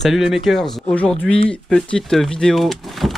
Salut les makers Aujourd'hui, petite vidéo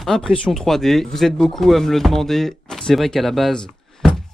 impression 3D. Vous êtes beaucoup à me le demander. C'est vrai qu'à la base,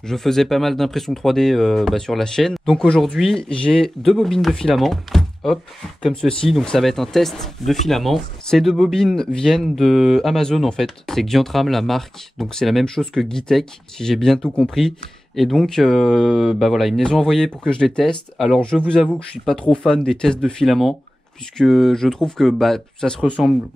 je faisais pas mal d'impression 3D euh, bah, sur la chaîne. Donc aujourd'hui, j'ai deux bobines de filament. Hop, comme ceci. Donc ça va être un test de filament. Ces deux bobines viennent de Amazon en fait. C'est Giantram la marque. Donc c'est la même chose que Gitech, si j'ai bien tout compris. Et donc, euh, bah voilà, ils me les ont envoyés pour que je les teste. Alors je vous avoue que je suis pas trop fan des tests de filament puisque je trouve que bah, ça se ressemble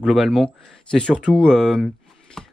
globalement. C'est surtout euh,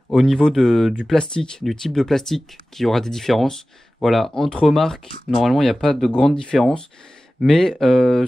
au niveau du plastique, du type de plastique, qu'il y aura des différences. Voilà, entre marques, normalement, il n'y a pas de grande différence. Mais euh,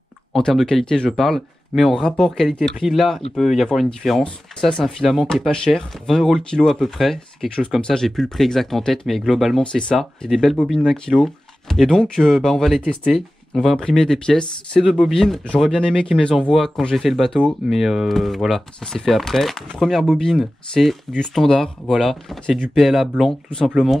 en termes de qualité, je parle. Mais en rapport qualité-prix, là, il peut y avoir une différence. Ça, c'est un filament qui est pas cher. 20 euros le kilo à peu près. C'est quelque chose comme ça. J'ai plus le prix exact en tête, mais globalement, c'est ça. C'est des belles bobines d'un kilo. Et donc, euh, bah, on va les tester. On va imprimer des pièces. Ces deux bobines, j'aurais bien aimé qu'ils me les envoient quand j'ai fait le bateau, mais euh, voilà, ça s'est fait après. Première bobine, c'est du standard, voilà, c'est du PLA blanc, tout simplement.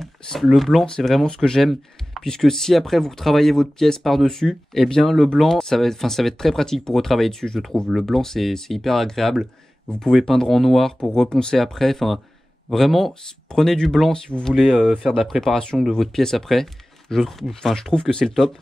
Le blanc, c'est vraiment ce que j'aime, puisque si après vous travaillez votre pièce par-dessus, eh bien le blanc, ça va, être, enfin, ça va être très pratique pour retravailler dessus, je trouve. Le blanc, c'est hyper agréable. Vous pouvez peindre en noir pour reponcer après, enfin, vraiment, prenez du blanc si vous voulez euh, faire de la préparation de votre pièce après. Je, enfin, je trouve que c'est le top.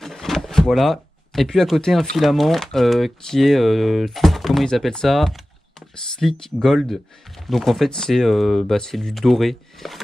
Voilà. Et puis à côté, un filament euh, qui est, euh, comment ils appellent ça? Slick Gold. Donc en fait, c'est euh, bah, du doré.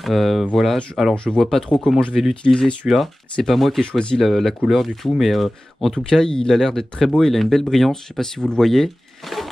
Euh, voilà. Alors je vois pas trop comment je vais l'utiliser celui-là. C'est pas moi qui ai choisi la, couleur du tout, mais euh, en tout cas, il a l'air d'être très beau. Il a une belle brillance. Je sais pas si vous le voyez.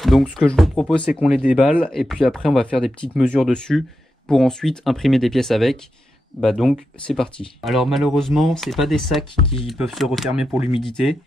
Donc ce que je vous propose, c'est qu'on les déballe et puis après, on va faire des petites mesures dessus pour ensuite imprimer des pièces avec. Bah donc c'est parti. Alors malheureusement c'est pas des sacs qui peuvent se refermer pour l'humidité.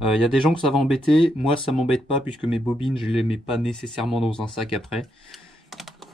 Il euh, y a des gens que ça va embêter. Moi ça m'embête pas puisque mes bobines je les mets pas nécessairement dans un sac après.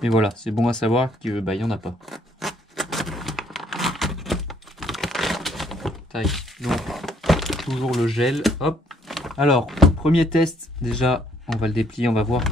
Mais voilà c'est bon à savoir que bah y en a pas. Taille. Donc toujours le gel. Hop. Alors premier test déjà on va le déplier on va voir.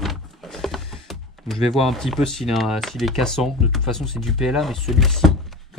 Je vais voir un petit peu s'il est cassant. De toute façon c'est du PLA mais celui-ci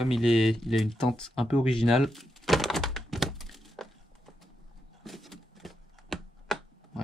il, est, il a une teinte un peu originale.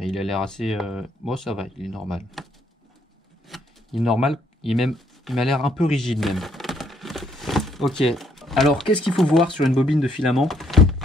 il a l'air assez... Euh, bon, ça va, il est normal. Il est normal, il, est même, il m'a l'air un peu rigide même. Ok, alors qu'est-ce qu'il faut voir sur une bobine de filament?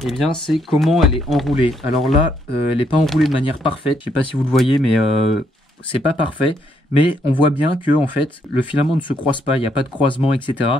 Eh bien, c'est comment elle est enroulée. Alors là, euh, elle n'est pas enroulée de manière parfaite. Je sais pas si vous le voyez, mais euh, c'est pas parfait. Mais on voit bien que en fait, le filament ne se croise pas, il n'y a pas de croisement, etc.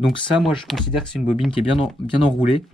Donc ça, moi, je considère que c'est une bobine qui est bien, bien enroulée.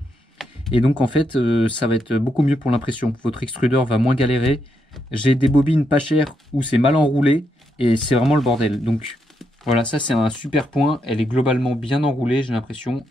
Et donc, en fait, euh, ça va être beaucoup mieux pour l'impression. Votre extrudeur va moins galérer. J'ai des bobines pas chères où c'est mal enroulé et c'est vraiment le bordel. Donc, voilà, ça, c'est un super point. Elle est globalement bien enroulée, j'ai l'impression.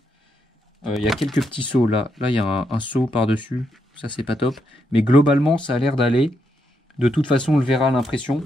Euh, il y a quelques petits sauts là. Là, il y a un, un saut par-dessus. Ça, c'est pas top. Mais globalement, ça a l'air d'aller. De toute façon, on le verra à l'impression.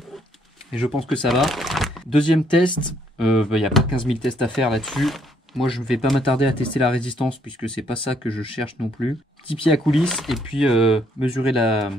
Et je pense que ça va. Deuxième test. Euh, bah, il n'y a pas 15 000 tests à faire là-dessus. Moi, je ne vais pas m'attarder à tester la résistance puisque c'est pas ça que je cherche non plus. Petit pied à coulisses et puis euh, mesurer la,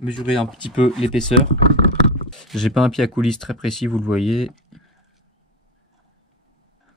mesurer un petit peu l'épaisseur. J'ai pas un pied à coulisses très précis, vous le voyez.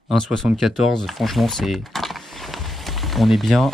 1,74, franchement, c'est, on est bien.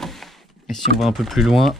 Et si on va un peu plus loin,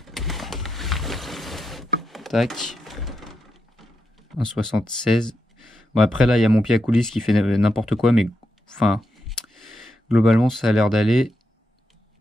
tac, 1,76. Bon après là, il y a mon pied à coulisses qui fait n'importe quoi, mais enfin, Globalement, ça a l'air d'aller.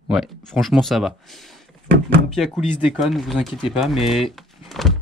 Ouais, franchement, ça va. Mon pied à coulisses déconne, ne vous inquiétez pas, mais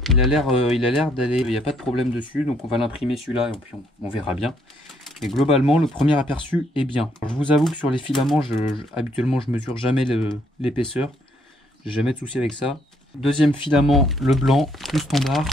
il a l'air euh, d'aller. Il n'y a pas de problème dessus, donc on va l'imprimer celui-là et puis on, verra bien. Et globalement, le premier aperçu est bien. je vous avoue que sur les filaments, je, habituellement, je mesure jamais l'épaisseur. J'ai jamais de souci avec ça. Deuxième filament, le blanc, plus standard.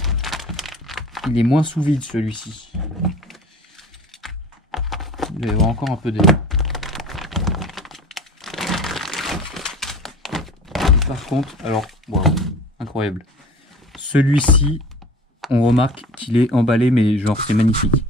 Il est moins sous vide celui-ci. Il va y avoir encore un peu d'air. Par contre, alors, wow, incroyable. Celui-ci, on remarque qu'il est emballé, mais genre c'est magnifique.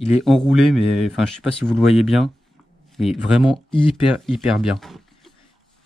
Il est enroulé, mais enfin je sais pas si vous le voyez bien, mais vraiment hyper hyper bien.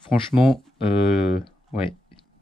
Franchement, euh, ouais,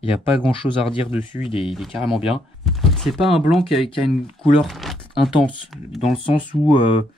il n'y a pas grand chose à redire dessus, il est, carrément bien. C'est pas un blanc qui a, une couleur intense, dans le sens où euh,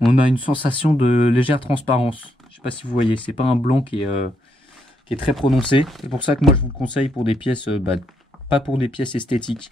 on a une sensation de légère transparence. Je sais pas si vous voyez, c'est pas un blanc qui est, euh, très prononcé. C'est pour ça que moi je vous le conseille pour des pièces, euh, bah, pas pour des pièces esthétiques.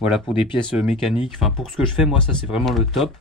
Voilà, pour des pièces mécaniques, enfin pour ce que je fais, moi ça c'est vraiment le top.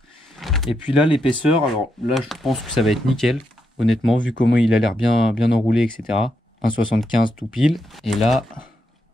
Et puis là, l'épaisseur, alors là je pense que ça va être nickel, honnêtement, vu comment il a l'air bien, bien enroulé, etc. 1,75 tout pile. Et là,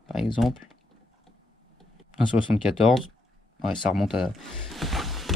par exemple, 1,74. Ouais, ça remonte à...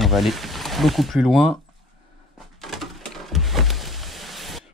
On va aller beaucoup plus loin.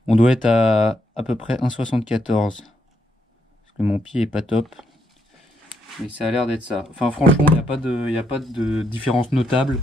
On doit être à à peu près 1,74. Parce que mon pied est pas top. Mais ça a l'air d'être ça. Enfin franchement, il n'y a, pas de, de différence notable.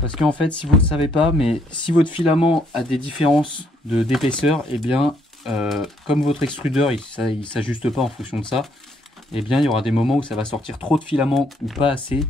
Parce qu'en fait, si vous ne savez pas, mais si votre filament a des différences d'épaisseur, et eh bien, euh, comme votre extrudeur, il ne s'ajuste pas en fonction de ça, et eh bien, il y aura des moments où ça va sortir trop de filament ou pas assez.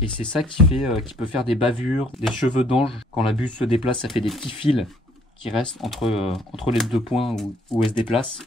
Et c'est ça qui fait, euh, qui peut faire des bavures, des cheveux d'ange. Quand la buse se déplace, ça fait des petits fils qui restent entre, euh, entre les deux points où, où elle se déplace.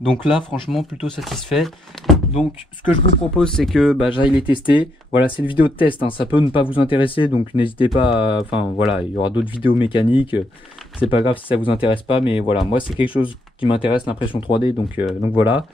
Donc là, franchement, plutôt satisfait. Donc, ce que je vous propose, c'est que bah, j'aille les tester. Voilà, c'est une vidéo de test. Hein. Ça peut ne pas vous intéresser, donc n'hésitez pas. Enfin, voilà, il y aura d'autres vidéos mécaniques. C'est pas grave si ça vous intéresse pas, mais voilà, moi c'est quelque chose qui m'intéresse, l'impression 3D. Donc, euh, donc voilà.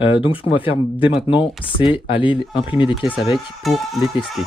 Euh, donc, ce qu'on va faire dès maintenant, c'est aller imprimer des pièces avec pour les tester.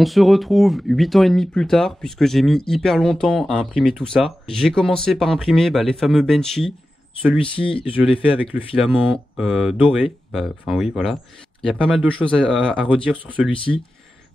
On se retrouve 8 ans et demi plus tard, puisque j'ai mis hyper longtemps à imprimer tout ça. J'ai commencé par imprimer bah, les fameux Benchy. Celui-ci, je l'ai fait avec le filament euh, doré. Bah, enfin oui, voilà. Il y a pas mal de choses à, redire sur celui-ci.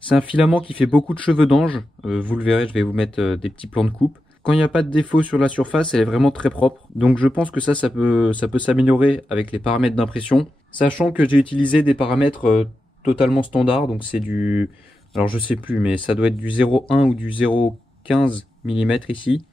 C'est un filament qui fait beaucoup de cheveux d'ange. Euh, vous le verrez, je vais vous mettre euh, des petits plans de coupe. Quand il n'y a pas de défaut sur la surface, elle est vraiment très propre. Donc je pense que ça, ça peut, ça peut s'améliorer avec les paramètres d'impression. Sachant que j'ai utilisé des paramètres totalement standards. Donc c'est du alors je sais plus, mais ça doit être du 0,1 ou du 0,15 mm ici,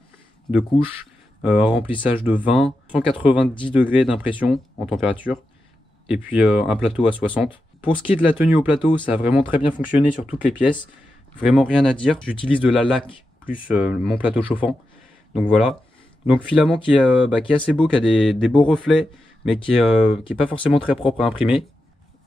de couche, euh, remplissage de 20, 190 degrés d'impression en température, et puis euh, un plateau à 60. Pour ce qui est de la tenue au plateau, ça a vraiment très bien fonctionné sur toutes les pièces, vraiment rien à dire. J'utilise de la laque plus euh, mon plateau chauffant, donc voilà. Donc filament qui est, bah, qui est assez beau, qui a des, beaux reflets, mais qui est, qui est pas forcément très propre à imprimer.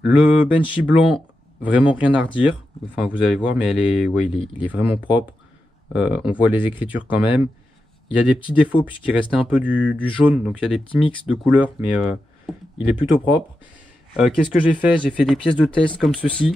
Le benchy blanc, Vraiment rien à redire. Enfin, vous allez voir, mais elle est, ouais, il, est, vraiment propre. Euh, on voit les écritures quand même. Il y a des petits défauts puisqu'il restait un peu du, jaune, donc il y a des petits mix de couleurs, mais euh, il est plutôt propre. Euh, qu'est-ce que j'ai fait? J'ai fait des pièces de test comme ceci.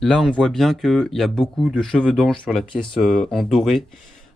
Là, on voit bien qu'il y a beaucoup de cheveux d'ange sur la pièce en doré,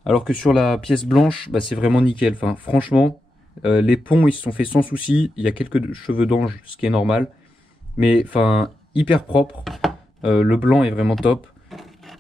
alors que sur la pièce blanche, bah, c'est vraiment nickel. Enfin, franchement, les ponts, ils se sont faits sans souci. Il y a quelques cheveux d'ange, ce qui est normal. Mais, enfin, hyper propre. Euh, le blanc est vraiment top.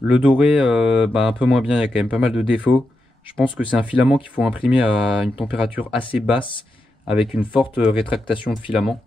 Le doré, euh, bah, un peu moins bien, il y a quand même pas mal de défauts. Je pense que c'est un filament qu'il faut imprimer à une température assez basse, avec une forte rétractation de filament.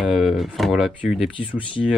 Euh, enfin voilà, puis il y a eu des petits soucis.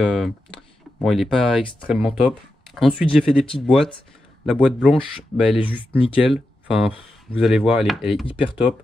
bon, il n'est pas extrêmement top. Ensuite, j'ai fait des petites boîtes. La boîte blanche, bah, elle est juste nickel. Enfin, vous allez voir, elle est, hyper top.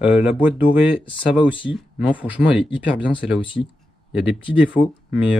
la boîte dorée, ça va aussi. Non, franchement, elle est hyper bien, celle-là aussi. Il y a des petits défauts, mais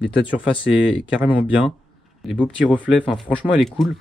L'état de surface est carrément bien. Les beaux petits reflets, enfin franchement elle est cool.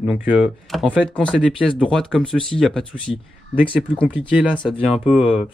Donc euh, en fait quand c'est des pièces droites comme ceci, il n'y a pas de souci. Dès que c'est plus compliqué là, ça devient un peu... Euh,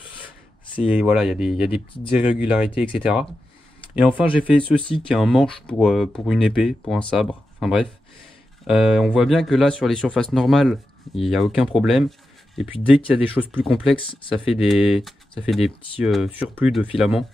c'est voilà, il y, a des, y a des petites irrégularités, etc. Et enfin j'ai fait ceci qui est un manche pour, euh, pour une épée, pour un sabre. Enfin bref. on voit bien que là sur les surfaces normales, il n'y a aucun problème. Et puis dès qu'il y a des choses plus complexes, ça fait des, ça fait des petits surplus de filaments.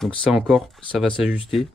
Donc ça encore, ça va s'ajuster.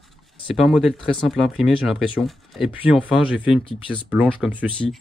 C'est pas un modèle très simple à imprimer, j'ai l'impression. Et puis enfin, j'ai fait une petite pièce blanche comme ceci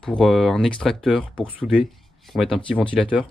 pour euh, un extracteur pour souder, pour mettre un petit ventilateur.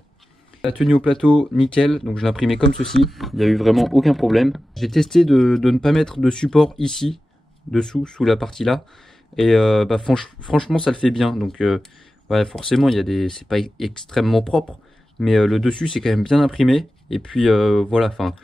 La tenue au plateau, nickel, donc je l'ai imprimé comme ceci. Il n'y a eu vraiment aucun problème. J'ai testé de, ne pas mettre de support ici, dessous, sous la partie là. Et euh, bah, franchement, ça le fait bien. Donc euh, forcément, il y a des, c'est pas extrêmement propre, mais le dessus c'est quand même bien imprimé. Et puis voilà, enfin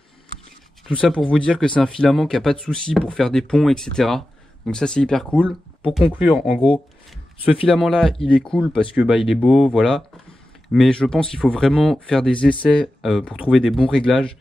tout ça pour vous dire que c'est un filament qui a pas de souci pour faire des ponts, etc. Donc ça c'est hyper cool. Pour conclure, en gros, ce filament là, il est cool parce que bah il est beau, voilà. Mais je pense qu'il faut vraiment faire des essais euh, pour trouver des bons réglages.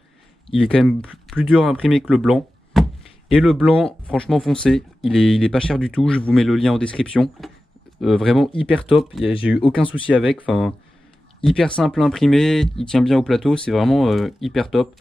Il est quand même plus dur à imprimer que le blanc. Et le blanc, franchement foncé, il est, il est pas cher du tout. Je vous mets le lien en description. vraiment hyper top. J'ai eu aucun souci avec. Enfin, hyper simple à imprimer, il tient bien au plateau, c'est vraiment euh, hyper top.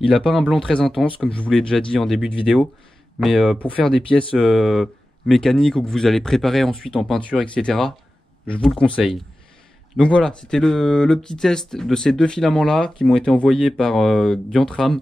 Il n'a pas un blanc très intense, comme je vous l'ai déjà dit en début de vidéo, mais euh, pour faire des pièces euh, mécaniques ou que vous allez préparer ensuite en peinture, etc., je vous le conseille. Donc voilà, c'était le, petit test de ces deux filaments-là qui m'ont été envoyés par Diantram,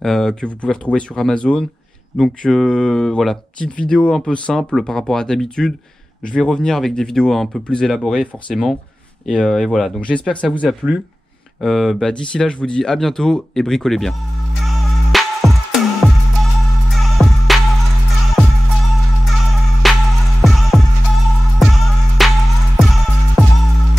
que vous pouvez retrouver sur Amazon. Donc voilà, petite vidéo un peu simple par rapport à d'habitude. Je vais revenir avec des vidéos un peu plus élaborées forcément. Euh, et, voilà, donc j'espère que ça vous a plu. Euh, bah, d'ici là, je vous dis à bientôt et bricolez bien.